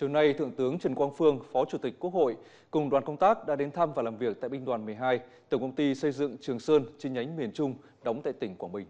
chiều nay Thượng tướng Trần Quang Phương, Phó Chủ tịch Quốc hội cùng đoàn công tác đã đến thăm và làm việc tại binh đoàn 12, Tổng công ty xây dựng Trường Sơn chi nhánh miền Trung đóng tại tỉnh Quảng Bình.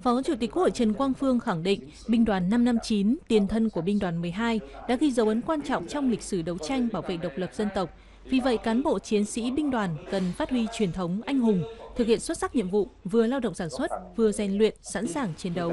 Phó Chủ tịch Quốc hội Trần Quang Phương khẳng định, binh đoàn 559, tiền thân của binh đoàn 12 đã ghi dấu ấn quan trọng trong lịch sử đấu tranh bảo vệ độc lập dân tộc. Vì vậy, cán bộ chiến sĩ binh đoàn cần phát huy truyền thống anh hùng, thực hiện xuất sắc nhiệm vụ, vừa lao động sản xuất, vừa rèn luyện, sẵn sàng chiến đấu.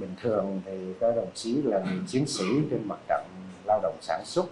Bình thường thì các đồng chí là những chiến sĩ trên mặt trận lao động sản xuất,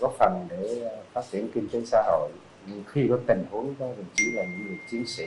góp phần để phát triển kinh tế xã hội. Nhưng khi có tình huống các đồng chí là những người chiến sĩ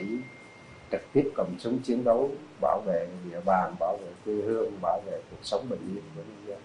trực tiếp cầm súng chiến đấu bảo vệ địa bàn bảo vệ quê hương bảo vệ cuộc sống bình yên của nhân dân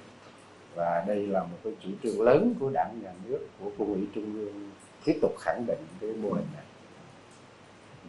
và đây là một cái chủ trương lớn của đảng nhà nước của quân ủy trung ương tiếp tục khẳng định cái mô hình này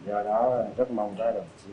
do đó rất mong các đồng chí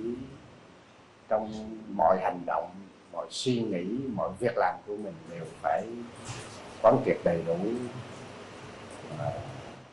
trong mọi hành động mọi suy nghĩ mọi việc làm của mình đều phải quán triệt đầy đủ uh,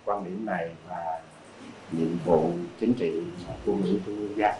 quan điểm này và nhiệm vụ chính trị của Mỹ của quốc gia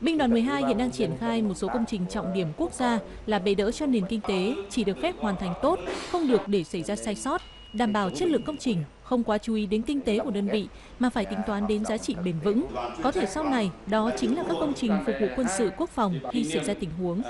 Binh đoàn 12 hiện đang triển khai một số công trình trọng điểm quốc gia là bề đỡ cho nền kinh tế, chỉ được phép hoàn thành tốt, không được để xảy ra sai sót, đảm bảo chất lượng công trình, không quá chú ý đến kinh tế của đơn vị mà phải tính toán đến giá trị bền vững. Có thể sau này, đó chính là các công trình phục vụ quân sự quốc phòng khi xảy ra tình huống.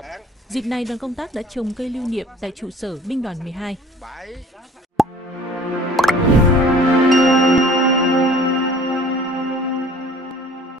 Dịp này, đoàn công tác đã trồng cây lưu niệm tại trụ sở binh đoàn 12.